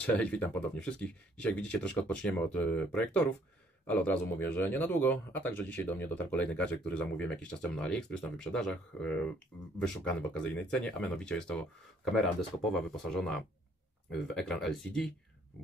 Cześć, witam ponownie wszystkich. Dzisiaj jak widzicie troszkę odpoczniemy od e, projektorów, ale od razu mówię, że nie na długo, a także dzisiaj do mnie dotarł kolejny gadżet, który zamówiłem jakiś czas temu na AliExpress na wyprzedażach, e, wyszukany w okazyjnej cenie, a mianowicie jest to kamera deskopowa wyposażona w ekran LCD,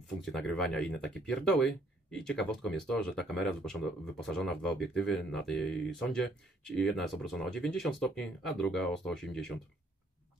funkcję nagrywania i inne takie pierdoły. I ciekawostką jest to, że ta kamera jest wyposażona- w dwa obiektywy na tej sondzie, jedna jest obrócona o 90 stopni, a druga o 180.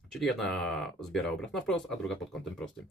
Czyli jedna zbiera obraz na wprost, a druga pod kątem prostym.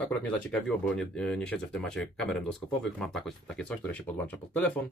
To akurat mnie zaciekawiło, bo nie, nie siedzę w temacie kamer endoskopowych, mam tako, takie coś, które się podłącza pod telefon,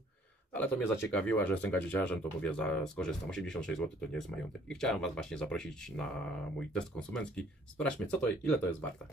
ale to mnie zaciekawiło, że jestem gadzieciarzem, to mówię, za, skorzystam. 86 zł to nie jest majątek. I chciałem Was właśnie zaprosić na mój test konsumencki. Sprawdźmy, co to, ile to jest warte.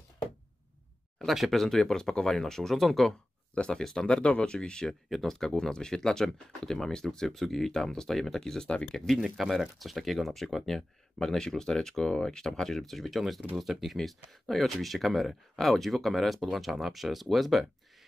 A tak się prezentuje po rozpakowaniu nasze urządzonko. Zestaw jest standardowy oczywiście, jednostka główna z wyświetlaczem. Tutaj mamy instrukcję obsługi i tam dostajemy taki zestawik jak w innych kamerach, coś takiego na przykład, nie? Magnesik, lustereczko, jakiś tam haczyk, żeby coś wyciągnąć z trudno dostępnych miejsc. No i oczywiście kamerę. A o dziwo kamera jest podłączana przez USB.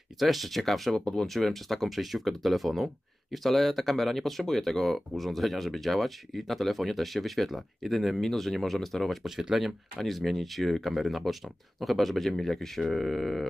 I co jeszcze ciekawsze, bo podłączyłem przez taką przejściówkę do telefonu i wcale ta kamera nie potrzebuje tego urządzenia, żeby działać i na telefonie też się wyświetla. Jedyny minus, że nie możemy sterować podświetleniem, ani zmienić e, kamery na boczną. No chyba, że będziemy mieli jakieś e,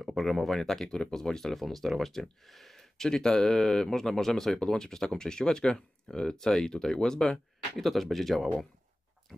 oprogramowanie takie, które pozwoli z telefonu sterować tym. Czyli te, można, możemy sobie podłączyć przez taką przejścióweczkę e, C i tutaj USB i to też będzie działało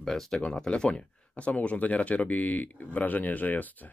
bez tego na telefonie. A samo urządzenie raczej robi wrażenie, że jest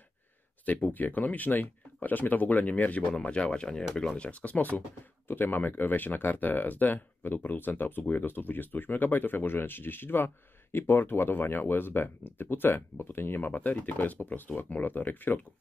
tej półki ekonomicznej, chociaż mnie to w ogóle nie mierdzi, bo ono ma działać, a nie wyglądać jak z kosmosu. Tutaj mamy wejście na kartę SD, według producenta obsługuje do 128 MB, ja włożyłem 32 i port ładowania USB typu C, bo tutaj nie ma baterii, tylko jest po prostu akumulatorek w środku.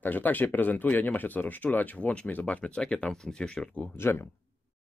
Także tak się prezentuje, nie ma się co rozczulać, włączmy i zobaczmy, co, jakie tam funkcje w środku drzemią.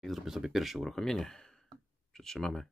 I zróbmy sobie pierwsze uruchomienie. Przytrzymamy.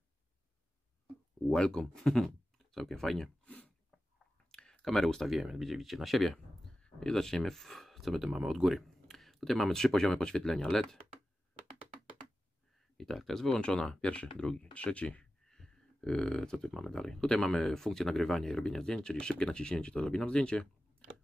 Welcome. Całkiem fajnie. Kamerę ustawiłem, jak widzicie, na siebie. I zaczniemy, w, co my tu mamy od góry. Tutaj mamy trzy poziomy podświetlenia LED. I tak, to jest wyłączona. Pierwszy, drugi, trzeci. Yy, co tu mamy dalej? Tutaj mamy funkcję nagrywania i robienia zdjęć, czyli szybkie naciśnięcie to robi nam zdjęcie,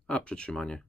a przytrzymanie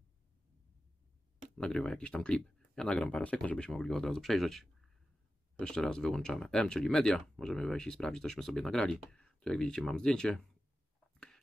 nagrywa jakiś tam klip. Ja nagram parę sekund, żebyśmy mogli go od razu przejrzeć. Jeszcze raz wyłączamy M, czyli media. Możemy wejść i sprawdzić, cośmy sobie nagrali. Tu jak widzicie mam zdjęcie,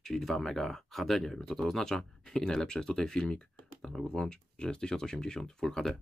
czyli 2 mega HD, nie wiem co to oznacza. I najlepsze jest tutaj filmik, tam go włącz, że jest 1080 Full HD.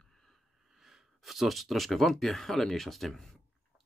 W co troszkę wątpię, ale mniejsza z tym.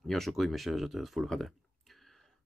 Nie oszukujmy się, że to jest Full HD.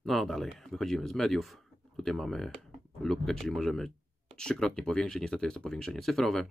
No dalej, wychodzimy z mediów. Tutaj mamy lupkę, czyli możemy trzykrotnie powiększyć. Niestety jest to powiększenie cyfrowe.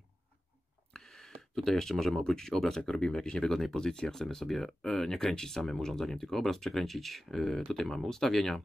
Tutaj jeszcze możemy obrócić obraz, jak robimy w jakiejś niewygodnej pozycji, a chcemy sobie e, nie kręcić samym urządzeniem, tylko obraz przekręcić. E, tutaj mamy ustawienia,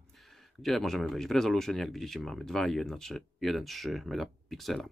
gdzie możemy wejść w resolution. Jak widzicie mamy 2,1,3 megapiksela.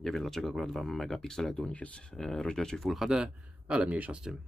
Nie wiem dlaczego akurat 2 megapiksele tu u nich jest e, rozdzielczość Full HD, ale mniejsza z tym.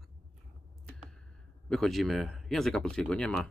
Wychodzimy, języka polskiego nie ma.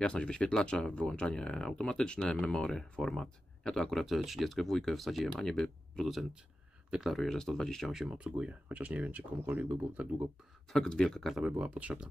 Jasność wyświetlacza, wyłączanie automatyczne, memory, format. Ja to akurat 32 wsadziłem, a niby producent deklaruje, że 128 obsługuje. Chociaż nie wiem, czy komukolwiek by było tak długo, tak wielka karta by była potrzebna.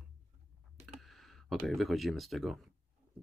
Ok, wychodzimy z tego,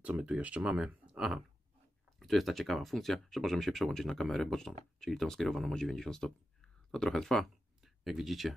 co my tu jeszcze mamy. Aha, i tu jest ta ciekawa funkcja, że możemy się przełączyć na kamerę boczną, czyli tą skierowaną o 90 stopni. To trochę trwa. Jak widzicie,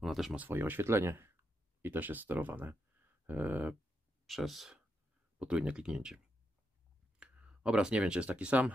ona też ma swoje oświetlenie i też jest sterowane e, przez potrójne kliknięcie. Obraz nie wiem, czy jest taki sam.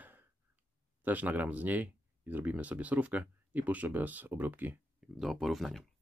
Też nagram z niej i zrobimy sobie surówkę i puszczę bez obróbki do porównania.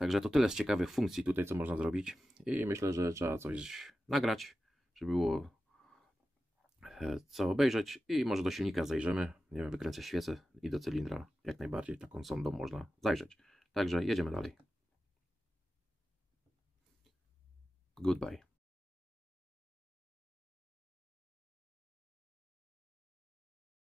Także to tyle z ciekawych funkcji tutaj, co można zrobić. I myślę, że trzeba coś nagrać, żeby było e, co obejrzeć i może do silnika zajrzymy. Nie wiem, wykręcę świecę i do cylindra jak najbardziej taką sondą można zajrzeć. Także jedziemy dalej. Goodbye.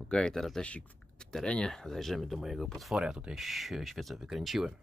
Ok, teraz teścik w terenie. Zajrzymy do mojego potwora. Tutaj świecę wykręciłem.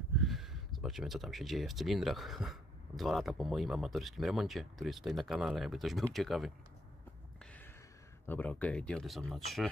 Zobaczymy co tam się dzieje w cylindrach. Dwa lata po moim amatorskim remoncie, który jest tutaj na kanale, jakby ktoś był ciekawy. Dobra, ok, diody są na 3.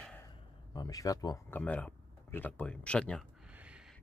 Mamy światło, kamera, że tak powiem, przednia.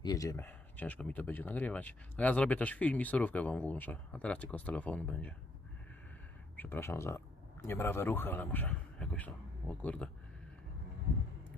Jedziemy. Ciężko mi to będzie nagrywać. A ja zrobię też film i surówkę Wam włączę. A teraz tylko z telefonu będzie. Przepraszam za niemrawe ruchy, ale muszę jakoś to... O kurde.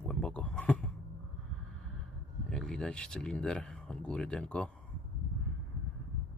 Głęboko. Jak widać cylinder od góry denko.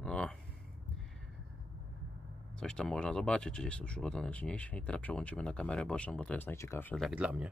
No. Coś tam można zobaczyć, czy jest już urodzone, czy nie. I teraz przełączymy na kamerę boczną, bo to jest najciekawsze, jak dla mnie.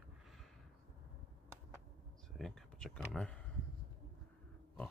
Cyk, poczekamy. O.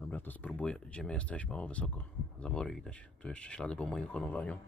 Dobra, to spróbuję. Gdzie my jesteśmy? O, wysoko. Zawory widać. Tu jeszcze ślady po moim honowaniu.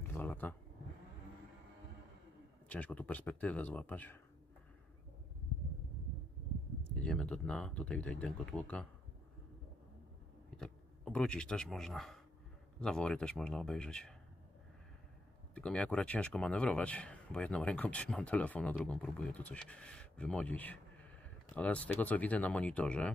Dwa lata. Ciężko tu perspektywę złapać. Jedziemy do dna. Tutaj widać denko tłoka. I tak obrócić też można. Zawory też można obejrzeć. Tylko mi akurat ciężko manewrować, bo jedną ręką trzymam telefon, a drugą próbuję tu coś wymodzić. Ale z tego co widzę na monitorze,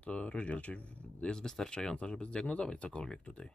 to rozdzielczość jest wystarczająca, żeby zdiagnozować cokolwiek tutaj.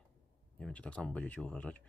Nie wiem, czy tak samo będziecie uważać.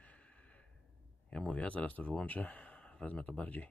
Ja mówię, zaraz to wyłączę, wezmę to bardziej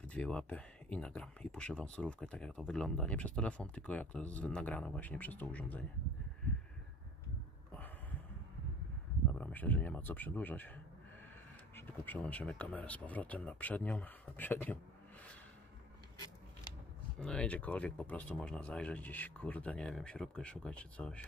w dwie łapy i nagram. I puszę wam surówkę tak jak to wygląda. Nie przez telefon, tylko jak to jest nagrane właśnie przez to urządzenie. Dobra, myślę, że nie ma co przedłużać. Jeszcze tylko przełączymy kamerę z powrotem na przednią. Na przednią. No i gdziekolwiek po prostu można zajrzeć gdzieś, kurde, nie wiem, śrubkę szukać czy coś.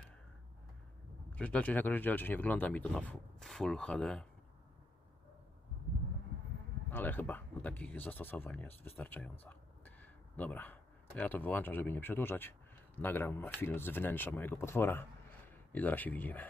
Rozdzielczość jak rozdzielczość, nie wygląda mi to na Full HD. Ale chyba do takich zastosowań jest wystarczająca. Dobra, ja to wyłączam, żeby nie przedłużać. Nagram film z wnętrza mojego potwora i zaraz się widzimy.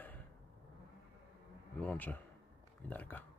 Wyłączę i darka.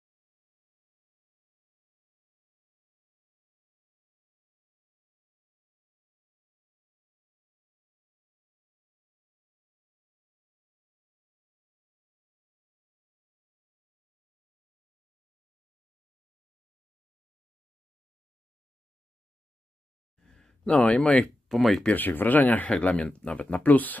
No i moich, po moich pierwszych wrażeniach, jak dla mnie nawet na plus,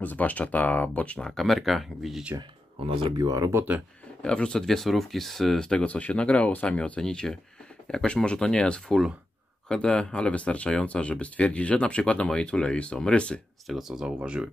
zwłaszcza ta boczna kamerka, jak widzicie, ona zrobiła robotę. Ja wrzucę dwie surówki z, z tego, co się nagrało, sami ocenicie. Jakoś może to nie jest full HD, ale wystarczająca, żeby stwierdzić, że na przykład na mojej tulei są rysy, z tego co zauważyłem.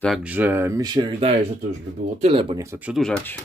Także mi się wydaje, że to już by było tyle, bo nie chcę przedłużać.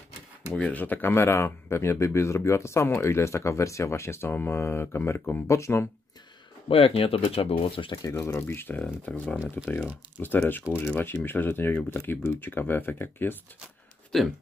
Mówię, że ta kamera pewnie by, by zrobiła to samo, o ile jest taka wersja właśnie z tą e, kamerką boczną. Bo jak nie, to by trzeba było coś takiego zrobić, ten tak zwany tutaj o lustereczko używać i myślę, że nie byłby taki był ciekawy efekt jak jest w tym.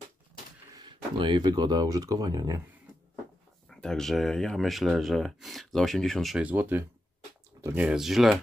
No i wygoda użytkowania, nie? Także ja myślę, że za 86 zł to nie jest źle.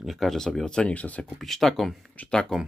Niech każdy sobie oceni, chce sobie kupić taką czy taką.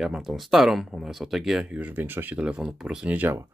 Ja mam tą starą, ona jest OTG, już w większości telefonów po prostu nie działa.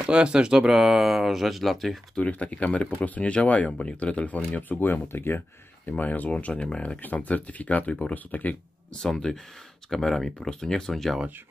A to jest też dobra rzecz dla tych, których takie kamery po prostu nie działają, bo niektóre telefony nie obsługują OTG, nie mają złącza, nie mają jakiegoś tam certyfikatu i po prostu takie sondy z kamerami po prostu nie chcą działać.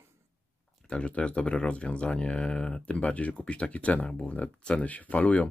Także to jest dobre rozwiązanie, tym bardziej, że kupić w takich cenach, bo ceny się falują.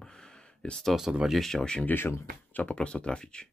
Jest 100, 120, 80, trzeba po prostu trafić.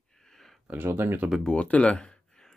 Także ode mnie to by było tyle.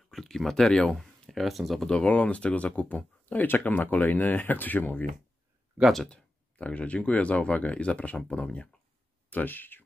Krótki materiał. Ja jestem zadowolony z tego zakupu. No i czekam na kolejny, jak to się mówi, gadżet. Także dziękuję za uwagę i zapraszam ponownie. Cześć.